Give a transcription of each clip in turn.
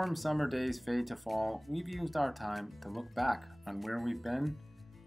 warm summer days fade to fall, we've used our time to look back on where we've been,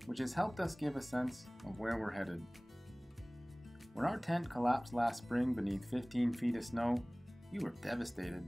which has helped us give a sense of where we're headed. When our tent collapsed last spring beneath 15 feet of snow, we were devastated.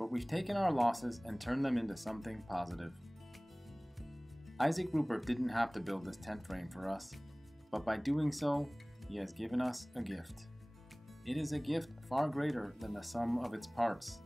But we've taken our losses and turned them into something positive. Isaac Rupert didn't have to build this tent frame for us, but by doing so, he has given us a gift. It is a gift far greater than the sum of its parts.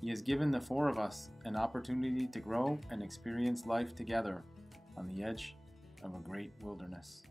He has given the four of us an opportunity to grow and experience life together on the edge of a great wilderness.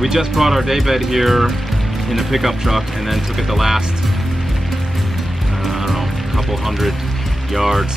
We just brought our daybed here in a pickup truck and then took it the last, uh, I don't know, couple hundred yards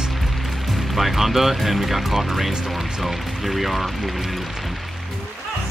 by Honda and we got caught in a rainstorm. So here we are moving into the tent.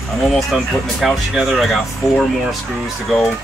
I'm almost done putting the couch together. I got four more screws to go.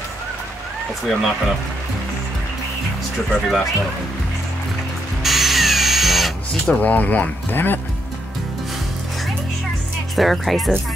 Hopefully I'm not gonna strip every last one of them. No, this is the wrong one. Damn it. Is there a crisis?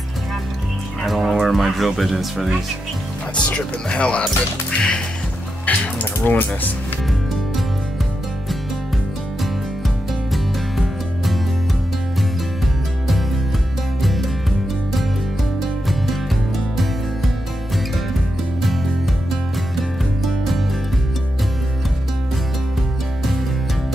I don't know where my drill bit is for these. I'm stripping the hell out of it. I'm gonna ruin this.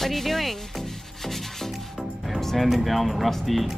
What are you doing? I am sanding down the rusty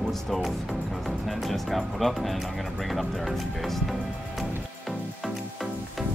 wood stove because the tent just got put up and I'm gonna bring it up there in a few days.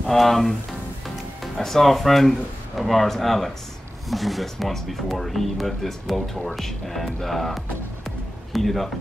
Um, I saw a friend of ours, Alex, do this once before. He lit this blowtorch and uh, heated up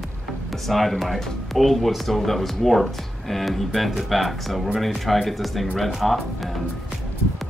the side of my old wood stove that was warped and he bent it back. So we're gonna try to get this thing red hot and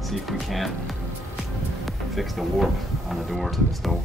see if we can't fix the warp on the door to the stove.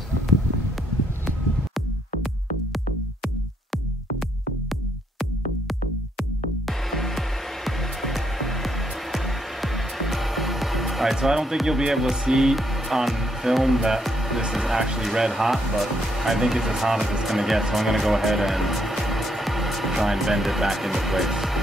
Alright, so I don't think you'll be able to see on film that this is actually red hot, but I think it's as hot as it's going to get, so I'm going to go ahead and try and bend it back into place.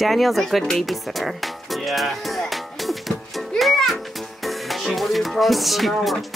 Daniel's a good babysitter. Yeah. What are you trying He's?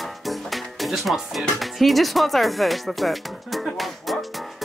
I just want fish. He just wants our fish, that's it.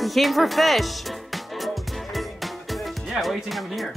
He came for fish. Yeah, why do you think I'm here?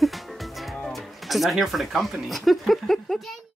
I'm not here for the company.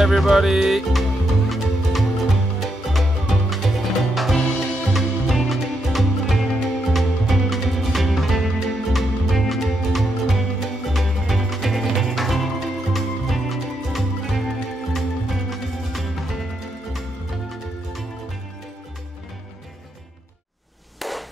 everybody.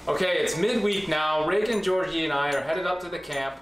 Okay, it's midweek now. Reagan, Georgie, and I are headed up to the camp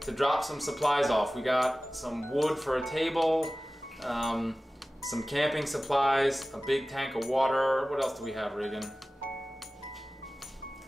to drop some supplies off. We got some wood for a table, um, some camping supplies, a big tank of water. What else do we have, Reagan?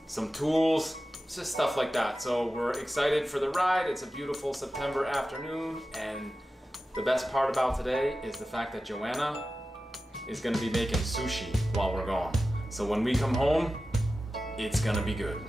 Some tools, just stuff like that. So we're excited for the ride. It's a beautiful September afternoon, and the best part about today is the fact that Joanna is gonna be making sushi while we're gone. So when we come home, it's gonna be good.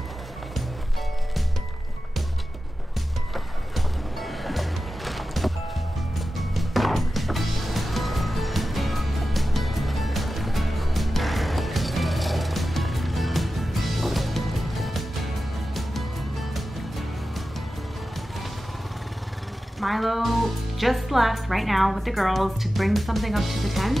Just left right now with the girls to bring something up to the tent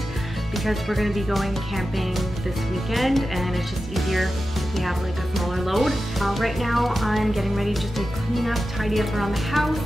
because we're gonna be going camping this weekend and it's just easier if we have like a smaller load. Uh, right now I'm getting ready just to clean up, tidy up around the house.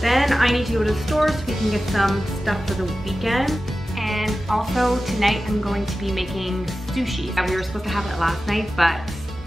Then I need to go to the store so we can get some stuff for the weekend. And also tonight I'm going to be making sushi. We were supposed to have it last night, but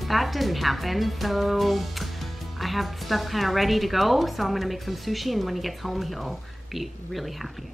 that didn't happen. So I have stuff kind of ready to go. So I'm gonna make some sushi and when he gets home, he'll be really happy.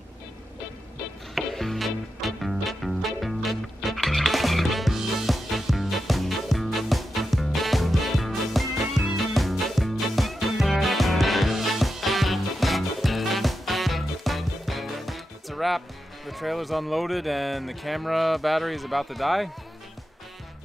It's a wrap. The trailer's unloaded and the camera battery is about to die.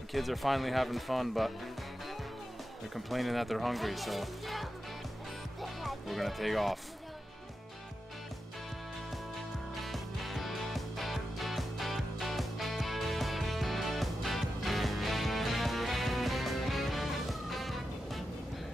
The kids are finally having fun, but they're complaining that they're hungry, so we're gonna take off.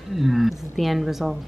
This is the end result.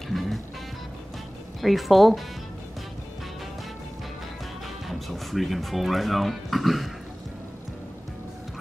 Mm-hmm. Are you full? I'm so freaking full right now.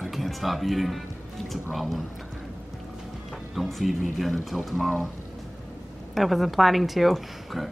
I can't stop eating. It's a problem. Don't feed me again until tomorrow. I wasn't planning to. Okay.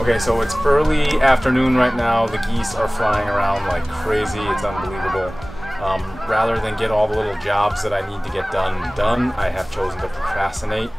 Okay, so it's early afternoon right now. The geese are flying around like crazy. It's unbelievable. Um, rather than get all the little jobs that I need to get done done, I have chosen to procrastinate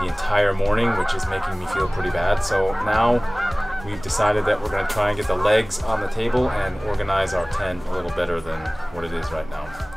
the entire morning, which is making me feel pretty bad. So now we've decided that we're going to try and get the legs on the table and organize our tent a little better than what it is right now.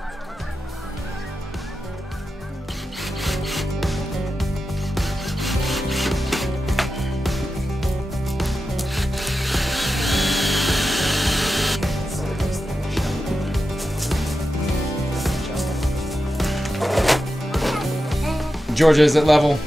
Georgia, is it level?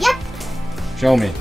Yep. Show me. That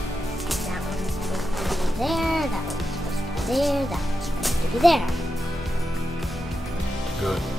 one's supposed to be there, that one's supposed to be there, that one's supposed to be there. Good.